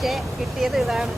പക്ഷേ കിട്ടിയത് ഇതാണ്.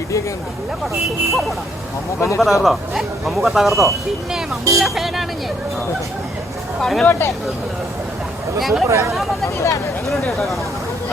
ഇടിയൊക്കെ നല്ല പടം സൂപ്പർ പടം. മമ്മൂക്ക തകർത്തോ മമ്മൂക്ക തകർത്തോ പിന്നെ മമ്മൂക്ക ഫാനാണ് ഞാൻ. പണ്ടോട്ടെ ഞങ്ങൾ കാണാൻ വന്നത് ഇതാണ്.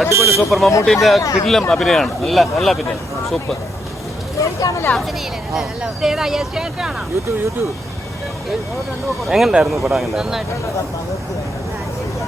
അടിപൊളി സൂപ്പർ. മമ്മൂട്ടിന്റെ കിടിലം അഭിനയമാണ്. നല്ല നല്ല അഭിനയം. സൂപ്പർ. എങ്ങനെയായിരുന്നു പടം? എങ്ങനെ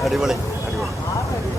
അടിപൊളി യൂട്യൂബ്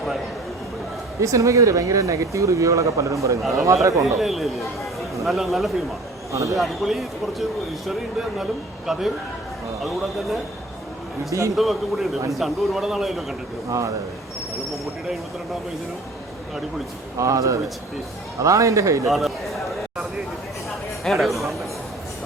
അടിപൊളി ഈ സിനിമയ്ക്കെതിരെ ഭയങ്കര നെഗറ്റീവ് റിവ്യൂകളൊക്കെ പലരും പറയുന്നു. അത് മാത്രമേ കൊണ്ടോ? ഇല്ല ഇല്ല ഇല്ല നല്ല നല്ല ഫിലിമാണ് അത് അടിപൊളി കുറച്ച് ഹിസ്റ്ററി ഉണ്ട് എന്നാലും കഥയും അതുകൂടെ തന്നെ സ്റ്റണ്ടും ഒക്കെ കൂടി ഉണ്ട്. സ്റ്റണ്ട് ഒരുപാട് നാളായാലും കണ്ടിട്ട്. ആ അതെ അതെ. അത് മമ്മൂട്ടിയുടെ എഴുപത്തിരണ്ടാം വയസ്സിനും അടിപൊളിച്ചു. ആ അതെ അതെ. അതാണ് എന്റെ ഹൈലൈറ്റ്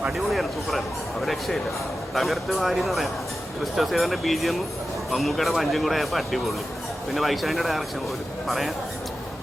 അടിപൊളിയാണ് സൂപ്പറായിരുന്നു. അവർ രക്ഷയില്ല. തകർത്ത് വാരി എന്ന് പറയാം. ക്രിസ്റ്റോസേവന്റെ ബി ജി എമ്മും മമ്മൂക്കയുടെ പഞ്ചും കൂടെ ആയപ്പോൾ അടിപൊളി. പിന്നെ വൈശാലിന്റെ ഡയറക്ഷൻ ഒരു പറയാൻ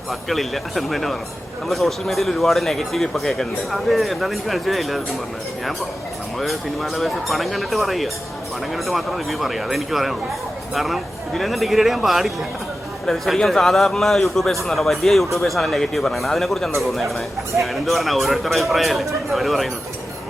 വക്കളില്ല എന്ന് തന്നെ പറഞ്ഞു. നമ്മുടെ സോഷ്യൽ മീഡിയയിൽ ഒരുപാട് നെഗറ്റീവ് ഇപ്പോൾ കേൾക്കുന്നുണ്ട്. അത് എന്താണെന്ന് എനിക്ക് മനസ്സിലായില്ല അതൊക്കെ പറഞ്ഞത് ഞാൻ നമ്മൾ സിനിമ ലവേഴ്സ് പണം കണ്ടിട്ട് പറയുക. പണം കണ്ടിട്ട് മാത്രം റിവ്യൂ പറയുക. അതെനിക്ക് പറയാനുള്ളൂ. കാരണം ഇതിനൊന്നും ഡിഗ്രി ചെയ്യാൻ പാടില്ല. അല്ല, ശരിക്കും സാധാരണ യൂട്യൂബേഴ്സ് എന്ന് പറഞ്ഞാൽ വലിയ യൂട്യൂബേഴ്സ് ആണ് നെഗറ്റീവ് പറയുന്നത് അതിനെക്കുറിച്ച് എന്താ തോന്നിയേക്കണേ ഞാനെന്ത് പറഞ്ഞാൽ ഓരോരുത്തരുടെ അഭിപ്രായമല്ലേ. അവർ പറയുന്നു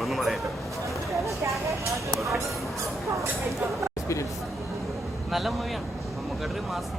ഒന്നും പറയാനില്ല എക്സ്പീരിയൻസ് നല്ല മൂവിയാണ് നമുക്കൊരു മാസം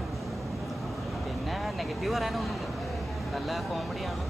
നെഗറ്റീവ് പറയാനൊന്നുമില്ല. നല്ല കോമഡിയാണ്.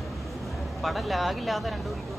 പടം ലാഗില്ലാതെ രണ്ട് മണിക്കൂർ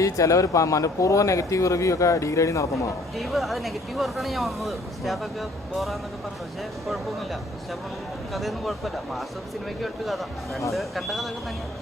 ഈ ചിലവർ മനഃപൂർവം നെഗറ്റീവ് റിവ്യൂ ഒക്കെ ഡിഗ്രേഡിങ് നടത്തുന്നതാണ് നെഗറ്റീവ് അത് നെഗറ്റീവ് പറഞ്ഞാണ് ഞാൻ വന്നത്. സ്റ്റാഫ് ഒക്കെ ബോറാന്നൊക്കെ പറഞ്ഞു. പക്ഷേ കുഴപ്പമൊന്നുമില്ല. സ്റ്റാഫ് കഥയൊന്നും കുഴപ്പമില്ല. മാസം സിനിമയ്ക്ക് വേണ്ടി കഥ. രണ്ട് കണ്ട കഥയൊക്കെ തന്നെയാണ്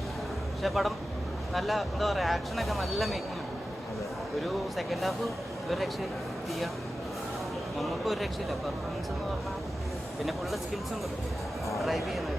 പക്ഷേ പടം നല്ല എന്താ പറയുക ആക്ഷനൊക്കെ നല്ല മേക്കിംഗ് ആണ്. ഒരു സെക്കൻഡ് ഹാഫ് ഒരു രക്ഷയില്ല. തീയ നമുക്ക് ഒരു രക്ഷയില്ല. പെർഫോമൻസ് എന്ന് പറഞ്ഞാൽ പിന്നെ ഫുള്ള് സ്കിൽസും ഉണ്ട്. ഡ്രൈവ് ചെയ്യുന്നത്.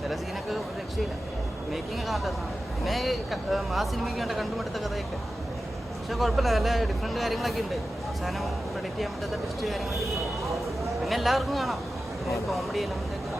ചില സീനൊക്കെ ഒരു രക്ഷയില്ല. മേക്കിംഗ് ഒക്കെ നല്ല സാധനം. പിന്നെ ആ സിനിമയ്ക്ക് വേണ്ട കണ്ടുപിടുത്ത കഥയൊക്കെ. പക്ഷെ കുഴപ്പമില്ല. നല്ല ഡിഫറെന്റ് കാര്യങ്ങളൊക്കെ ഉണ്ട്. അവസാനം പ്രെഡിക്റ്റ് ചെയ്യാൻ പറ്റാത്ത ടെസ്റ്റ് കാര്യങ്ങളൊക്കെ ഉണ്ട്. പിന്നെ എല്ലാവർക്കും കാണാം. കോമഡി എലമെന്റ് ഒക്കെ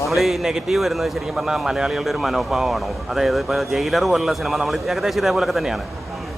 നമ്മൾ ഈ നെഗറ്റീവ് വരുന്നത് ശരിക്കും പറഞ്ഞാൽ മലയാളികളുടെ ഒരു മനോഭാവമാണോ? അതായത് ഇപ്പോൾ ജയിലർ പോലുള്ള സിനിമ നമ്മൾ ഏകദേശം ഇതേപോലൊക്കെ തന്നെയാണ്.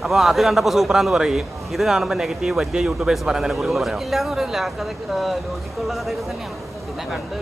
അപ്പോൾ അത് കണ്ടപ്പോൾ സൂപ്പറാന്ന് പറയും. ഇത് കാണുമ്പോൾ നെഗറ്റീവ് വലിയ യൂട്യൂബേഴ്സ് പറയുന്നതിനെ കുറിച്ച് പറയാം ഇല്ലാന്ന് പറയില്ല. ആ കഥ ലോജിക്കുള്ള കഥയൊക്കെ തന്നെയാണ്. പിന്നെ കണ്ട്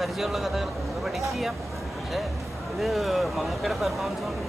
പരിചയമുള്ള കഥകൾ പ്രെഡിക്റ്റ് ചെയ്യാം. പക്ഷേ ഇത് മമ്മൂക്കയുടെ പെർഫോമൻസ് കൊണ്ട്.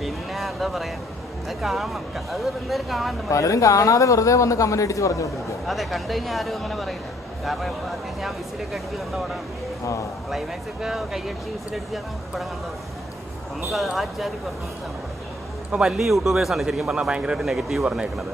പിന്നെ എന്താ പറയാ അത് കാണണം. അത് എന്തായാലും കാണാനുണ്ട്. പലരും കാണാതെ വെറുതെ വന്ന് കമന്റ് അടിച്ച് പറഞ്ഞു അതെ കണ്ടു കഴിഞ്ഞാൽ ആരും അങ്ങനെ പറയില്ല. കാരണം അത്യാവശ്യം ഞാൻ വിസിലൊക്കെ അടിച്ച് കണ്ട പടം ആ. ക്ലൈമാക്സ് ഒക്കെ കൈയടിച്ച് വിസിലടിച്ചാണ് പടം കണ്ടത്. നമുക്ക് ആ ജാതി പെർഫോമൻസ് ആണ് ഇപ്പോൾ വലിയ യൂട്യൂബേഴ്സാണ് ശരിക്കും പറഞ്ഞാൽ ഭയങ്കരമായിട്ട് നെഗറ്റീവ് പറഞ്ഞേക്കുന്നത്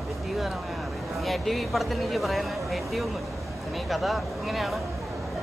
നെഗറ്റീവ് കാരണം അറിയാം നെഗറ്റീവ് ഈ പടത്തിൽ എനിക്ക് പറയാൻ നെഗറ്റീവ് ഒന്നുമില്ല. പിന്നെ ഈ കഥ ഇങ്ങനെയാണ്.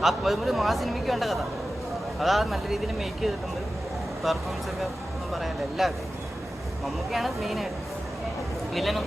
ആ ഒരു മാ സിനിമയ്ക്ക് വേണ്ട കഥ. അതാ നല്ല രീതിയിൽ മേക്ക് ചെയ്തിട്ടുണ്ട്. പെർഫോമൻസ് ഒക്കെ ഒന്നും പറയാനില്ല. എല്ലാവരും. മമ്മൂക്കയാണ് മെയിനായിട്ട് വില്ലനും.